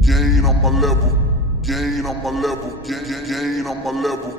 Gain on my level, gain on my level, gain, gain, gain on my level.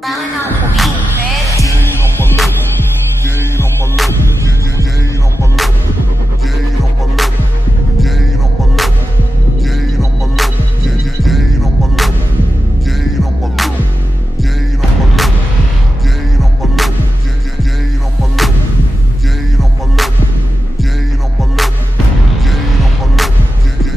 Gain on my level, gain on my level,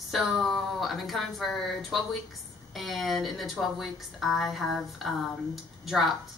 So I've been coming for 12 weeks, and in the 12 weeks, I have um, dropped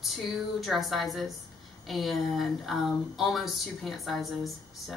two dress sizes and um, almost two pant sizes. So,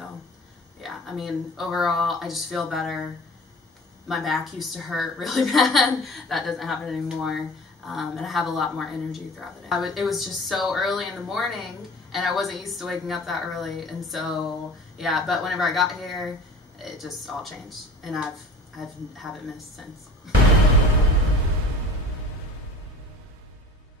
yeah, I mean, overall, I just feel better. My back used to hurt really bad. that doesn't happen anymore. Um, and I have a lot more energy throughout the day. Was, it was just so early in the morning, and I wasn't used to waking up that early. And so, yeah, but whenever I got here, it just all changed, and I've I've haven't missed since.